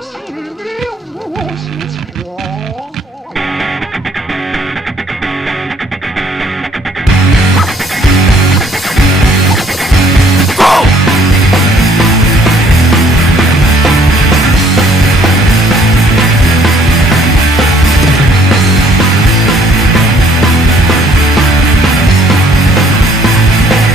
Oh,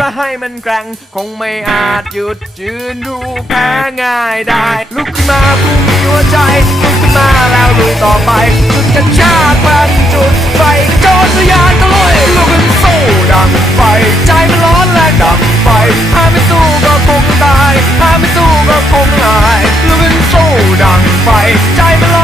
ก็ให้มันแกร่งคงไม่อาจหยุดยืนดูแพ้ง่ายได้ ลุกขึ้นมาผู้มีหัวใจ ลุกขึ้นมาแล้วลุยต่อไปจุดกระชากมันจุดไฟโจนทยานตะลยลุกขึ้นสู้ดังไฟใจมันร้อนแรงดังไฟถ้าไม่สู้ก็คงตายถ้าไม่สู้ก็คงหายลุกขึ้นสู้ดังไฟใจมันร้อน